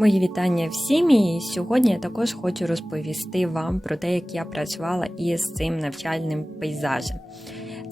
Мої вітання всім, і сьогодні я також хочу розповісти вам про те, як я працювала із цим навчальним пейзажем.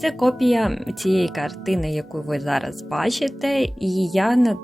Це копія цієї картини, яку ви зараз бачите, і я над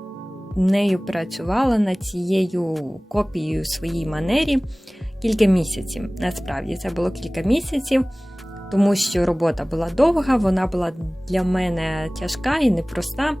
нею працювала над цією копією своїй манері кілька місяців. Насправді це було кілька місяців, тому що робота була довга, вона була для мене тяжка і непроста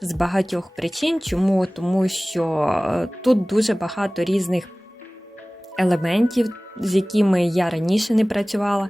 з багатьох причин. Чому? Тому що е, тут дуже багато різних елементів, з якими я раніше не працювала.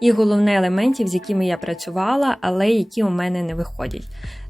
І головне елементів, з якими я працювала, але які у мене не виходять.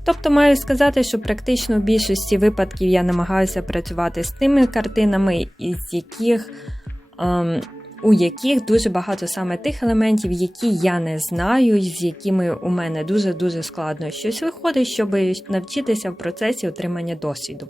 Тобто маю сказати, що практично в більшості випадків я намагаюся працювати з тими картинами, із яких ем, у яких дуже багато саме тих елементів, які я не знаю, з якими у мене дуже-дуже складно щось виходить, щоб навчитися в процесі отримання досвіду.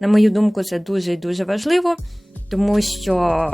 На мою думку, це дуже і дуже важливо, тому що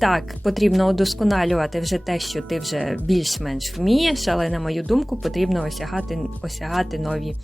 так, потрібно удосконалювати вже те, що ти вже більш-менш вмієш, але, на мою думку, потрібно осягати, осягати нові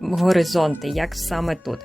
горизонти, як саме тут.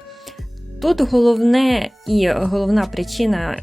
Тут головне і головна причина,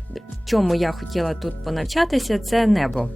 чому я хотіла тут понавчатися, це небо.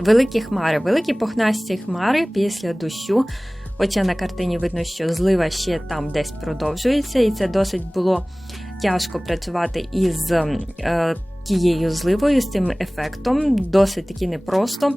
Великі хмари, великі похнасті хмари після дощу. Хоча на картині видно, що злива ще там десь продовжується, і це досить було тяжко працювати із е, тією зливою, з цим ефектом, досить таки непросто.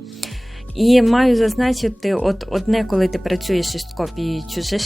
І маю зазначити, от одне, коли ти працюєш із копією чужих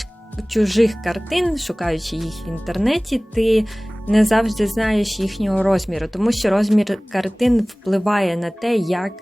чужих картин, шукаючи їх в інтернеті, ти не завжди знаєш їхнього розміру, тому що розмір картин впливає на те, як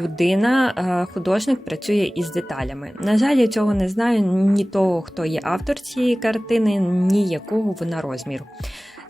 людина, е, художник працює із деталями. На жаль, я цього не знаю ні того, хто є автор цієї картини, ні якого вона розміру.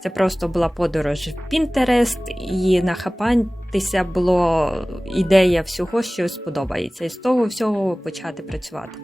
Це просто була подорож в Пінтерест, і нахапатися було ідея всього, що сподобається, і з того всього почати працювати.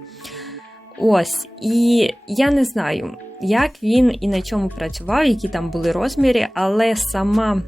Ось, і я не знаю, як він і на чому працював, які там були розміри, але сама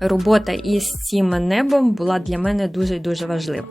робота із цим небом була для мене дуже дуже важлива.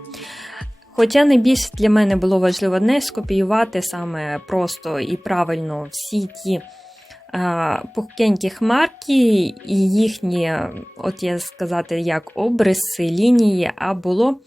Хоча найбільше для мене було важливо не скопіювати саме просто і правильно всі ті а, пухкенькі хмарки і їхні, от я сказати, як обриси, лінії, а було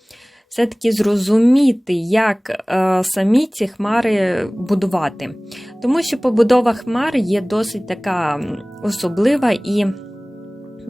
все-таки зрозуміти, як е, самі ці хмари будувати. Тому що побудова хмар є досить така особлива і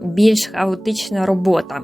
більш хаотична робота.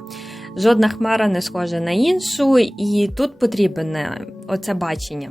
Жодна хмара не схожа на іншу, і тут потрібне оце бачення.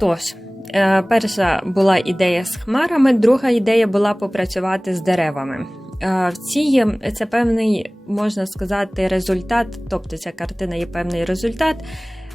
Тож, е, перша була ідея з хмарами, друга ідея була попрацювати з деревами. В цій це певний, можна сказати, результат, тобто ця картина є певний результат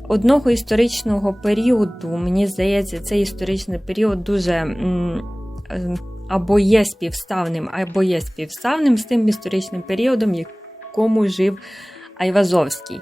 одного історичного періоду. Мені здається, цей історичний період дуже або є співставним, або є співставним з тим історичним періодом, в якому жив Айвазовський.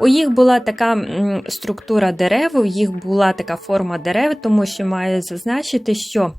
У їх була така структура дерев, у їх була така форма дерев, тому що маю зазначити, що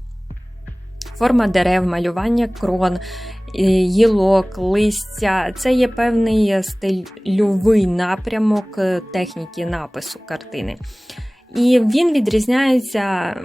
форма дерев, малювання крон, гілок, листя це є певний стильовий напрямок е, техніки напису картини. І він відрізняється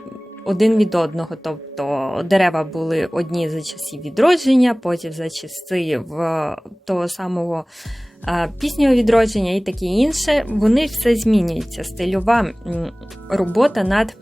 один від одного. Тобто дерева були одні за часів відродження, потім за часи того самого піснього відродження і таке інше. Вони все змінюються. Стильова робота над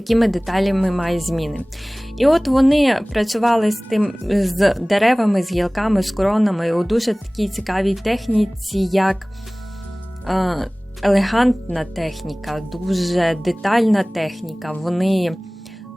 такими деталями має зміни. І от вони працювали з тим з деревами, з гілками, з коронами у дуже такій цікавій техніці, як е, елегантна техніка, дуже детальна техніка. Вони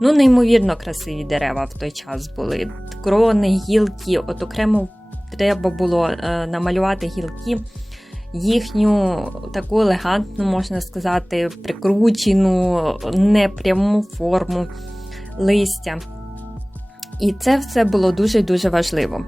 ну, неймовірно красиві дерева в той час були. Крони, гілки, от окремо треба було е, намалювати гілки їхню таку елегантну, можна сказати, прикручену, непряму форму листя. І це все було дуже-дуже важливо.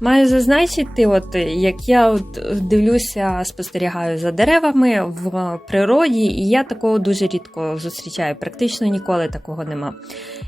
Маю зазначити, от як я от дивлюся, спостерігаю за деревами в природі, і я такого дуже рідко зустрічаю, практично ніколи такого нема.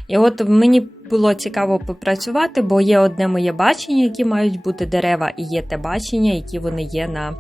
І от мені було цікаво попрацювати, бо є одне моє бачення, які мають бути дерева, і є те бачення, які вони є на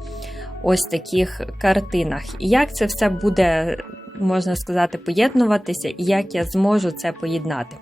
ось таких картинах. І як це все буде, можна сказати, поєднуватися, і як я зможу це поєднати.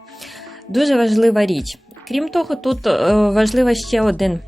Дуже важлива річ. Крім того, тут е, важливий ще один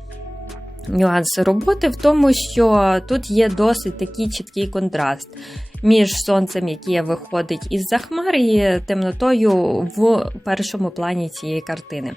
нюанс роботи в тому, що тут є досить такий чіткий контраст між сонцем, яке виходить із за хмар, і темнотою в першому плані цієї картини.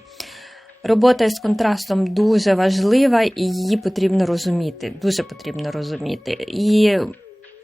Робота з контрастом дуже важлива, і її потрібно розуміти. Дуже потрібно розуміти. І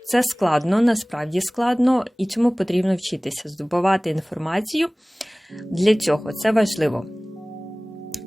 це складно, насправді складно, і цьому потрібно вчитися, здобувати інформацію. Для цього це важливо.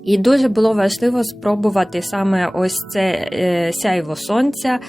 І дуже було важливо спробувати саме ось це е, сяйво сонця,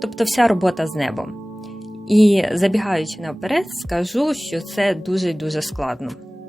тобто вся робота з небом. І забігаючи наперед, скажу, що це дуже дуже складно.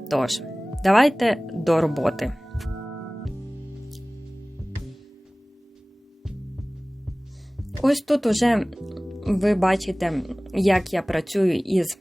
Тож, давайте до роботи. Ось тут уже ви бачите, як я працюю із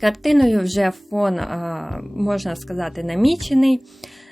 картиною. Вже фон, можна сказати, намічений.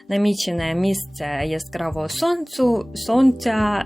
Намічене місце яскравого сонцю, сонця,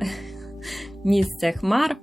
місце хмар.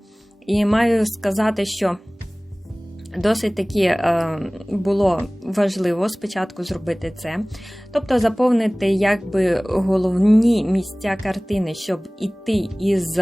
І маю сказати, що досить таки е, було важливо спочатку зробити це. Тобто заповнити якби головні місця картини, щоб іти із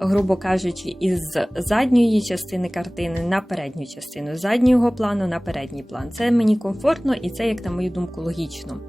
грубо кажучи, із задньої частини картини на передню частину, з заднього плану на передній план. Це мені комфортно і це, як на мою думку, логічно.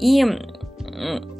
І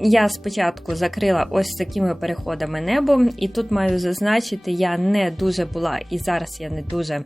я спочатку закрила ось такими переходами небо, і тут маю зазначити, я не дуже була, і зараз я не дуже,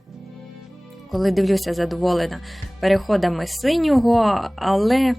коли дивлюся, задоволена переходами синього, але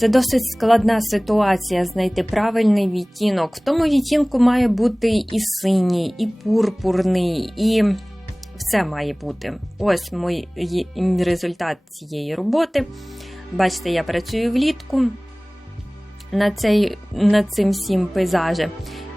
це досить складна ситуація знайти правильний відтінок. В тому відтінку має бути і синій, і пурпурний, і все має бути. Ось мій результат цієї роботи. Бачите, я працюю влітку над, цей, над цим всім пейзажем.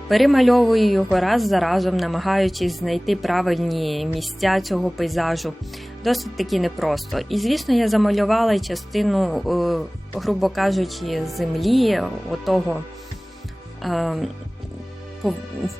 Перемальовую його раз за разом, намагаючись знайти правильні місця цього пейзажу. Досить таки непросто. І, звісно, я замалювала частину, е, грубо кажучи, землі, отого е,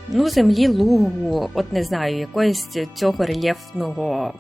ну, землі лугу, от не знаю, якоїсь цього рельєфного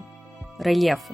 рельєфу.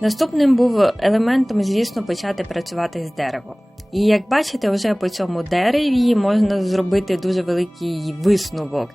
Наступним був елементом, звісно, почати працювати з деревом. І як бачите, вже по цьому дереві можна зробити дуже великий висновок.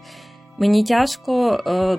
Мені тяжко е,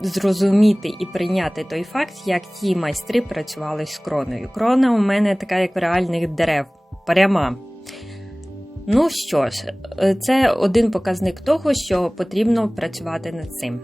зрозуміти і прийняти той факт, як ті майстри працювали з кроною. Крона у мене така, як в реальних дерев, пряма. Ну що ж, е, це один показник того, що потрібно працювати над цим.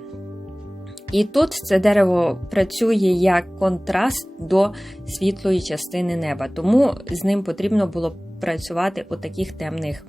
І тут це дерево працює як контраст до світлої частини неба, тому з ним потрібно було працювати у таких темних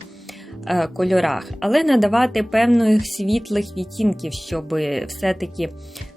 кольорах, але надавати певних світлих відтінків, щоб все-таки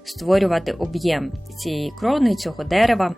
створювати об'єм цієї крони, цього дерева.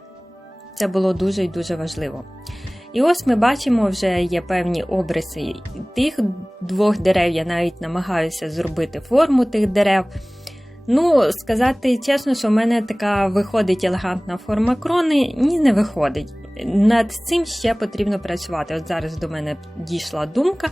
Це було дуже і дуже важливо. І ось ми бачимо, вже є певні обриси тих двох дерев. Я навіть намагаюся зробити форму тих дерев. Ну, сказати чесно, що в мене така виходить елегантна форма крони, ні, не виходить. Над цим ще потрібно працювати. От зараз до мене дійшла думка,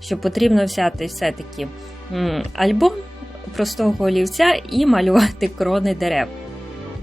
що потрібно взяти все-таки альбом простого олівця і малювати крони дерев.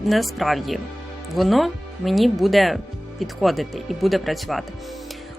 Насправді, воно мені буде підходити і буде працювати.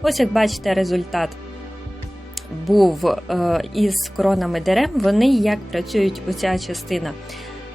Ось, як бачите, результат був е, із коронами дерев, вони як працюють оця частина.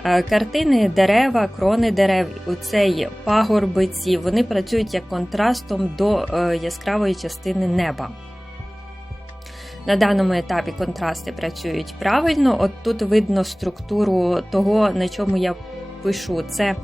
Е, картини, дерева, крони дерев, оцей пагорбиці, вони працюють як контрастом до е, яскравої частини неба. На даному етапі контрасти працюють правильно. От тут видно структуру того, на чому я пишу, це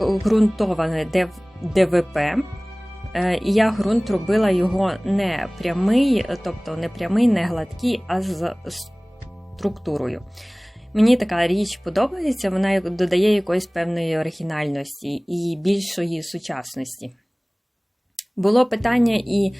ґрунтоване ДВП. Е, і я ґрунт робила його не прямий, тобто не прямий, не гладкий, а з структурою. Мені така річ подобається, вона додає якоїсь певної оригінальності і більшої сучасності. Було питання і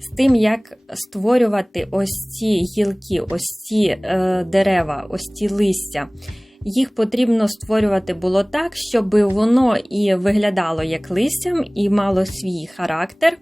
з тим, як створювати ось ці гілки, ось ці е, дерева, ось ці листя їх потрібно створювати було так, щоб воно і виглядало як листям, і мало свій характер.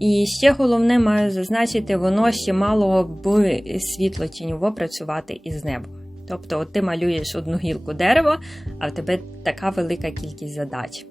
І ще головне, маю зазначити, воно ще мало б світло тіньово працювати із небом. Тобто, от ти малюєш одну гілку дерева, а в тебе така велика кількість задач.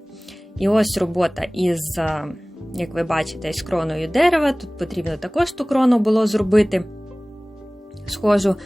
І ось робота із як ви бачите, з кроною дерева. Тут потрібно також ту крону було зробити. Схожу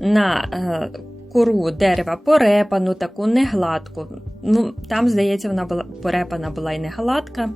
на е, кору дерева порепану, таку негладку. Ну, Там, здається, вона була порепана була і не гладка.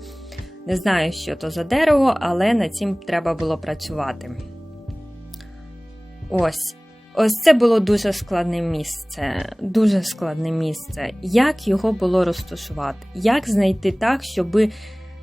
Не знаю, що то за дерево, але над цим треба було працювати. Ось. Ось це було дуже складне місце. Дуже складне місце. Як його було розташувати? Як знайти так, щоб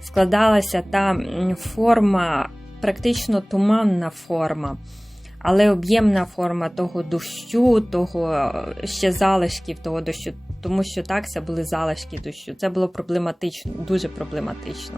складалася та форма, практично туманна форма, але об'ємна форма того дощу, того ще залишків того дощу, тому що так, це були залишки дощу. Це було проблематично, дуже проблематично.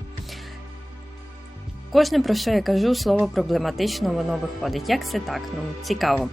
Кожне, про що я кажу, слово проблематично, воно виходить. Як це так? Ну, цікаво.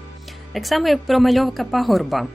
Так само, як промальовка пагорба.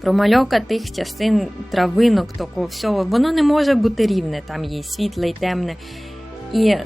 Промальовка тих частин травинок, такого всього, воно не може бути рівне. Там є світле і темне, і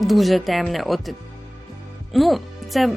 дуже темне. От, Ну, це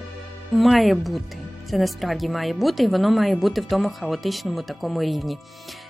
має бути. Це насправді має бути, і воно має бути в тому хаотичному такому рівні.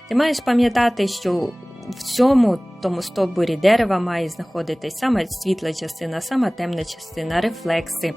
Ти маєш пам'ятати, що в цьому тому стовбурі дерева має знаходитись саме світла частина, саме темна частина, рефлекси,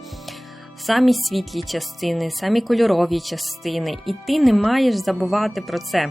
самі світлі частини, самі кольорові частини. І ти не маєш забувати про це.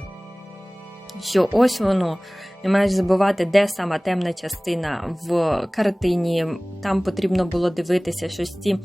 Що ось воно, не маєш забувати, де сама темна частина в картині. Там потрібно було дивитися, що ці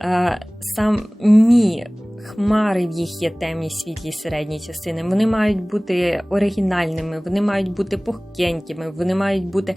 е, самі хмари в їх є темні, світлі, середні частини. Вони мають бути оригінальними, вони мають бути пухкенькими, вони мають бути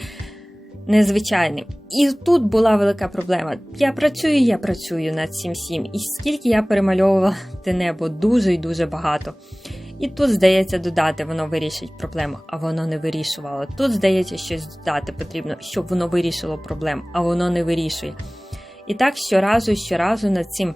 незвичайними. І тут була велика проблема. Я працюю, я працюю над цим всім. І скільки я перемальовувала те небо, дуже і дуже багато. І тут, здається, додати, воно вирішить проблему, а воно не вирішувало. Тут, здається, щось додати потрібно, щоб воно вирішило проблему, а воно не вирішує. І так щоразу щоразу над цим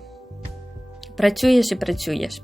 працюєш і працюєш.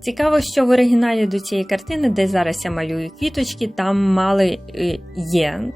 Цікаво, що в оригіналі до цієї картини, де зараз я малюю квіточки, там мали е, є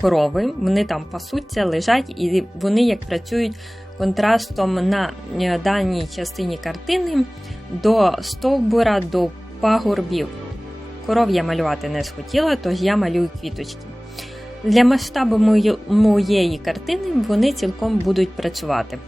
корови, вони там пасуться, лежать, і вони як працюють контрастом на е, даній частині картини до стовбура, до пагорбів. Коров я малювати не схотіла, тож я малюю квіточки. Для масштабу моєї картини вони цілком будуть працювати.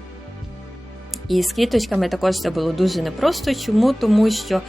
І з квіточками також це було дуже непросто. Чому? Тому що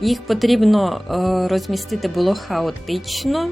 їх потрібно е, розмістити було хаотично,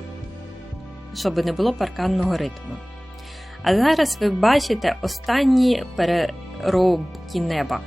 щоб не було парканного ритму. А зараз ви бачите останні переробки неба.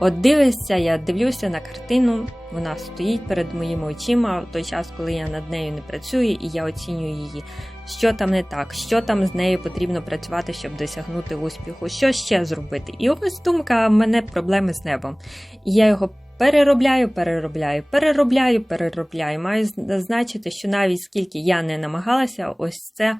От дивишся, я дивлюся на картину, вона стоїть перед моїми очима в той час, коли я над нею не працюю, і я оцінюю її, що там не так, що там з нею потрібно працювати, щоб досягнути успіху, що ще зробити. І ось думка в мене проблеми з небом. І я його переробляю, переробляю, переробляю, переробляю. Маю зазначити, що навіть скільки я не намагалася, ось це.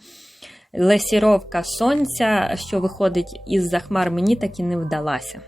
Лесіровка сонця, що виходить із захмар, мені так і не вдалася.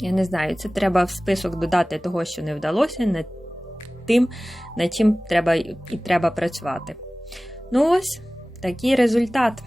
Я не знаю, це треба в список додати того, що не вдалося, над тим, над чим треба і треба працювати. Ну, ось такий результат.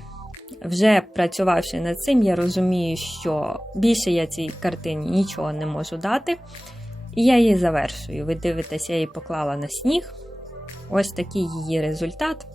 Вже працювавши над цим, я розумію, що більше я цій картині нічого не можу дати. І я її завершую. Ви дивитеся, я її поклала на сніг. Ось такий її результат.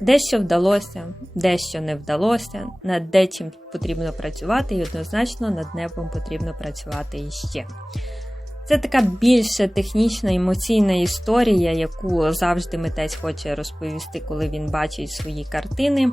Дещо вдалося, дещо не вдалося, над дечим потрібно працювати, і однозначно над небом потрібно працювати іще. Це така більше технічна емоційна історія, яку завжди митець хоче розповісти, коли він бачить свої картини,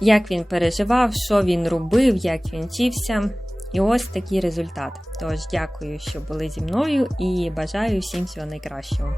як він переживав, що він робив, як він вчився. І ось такий результат. Тож, дякую, що були зі мною, і бажаю всім всього найкращого.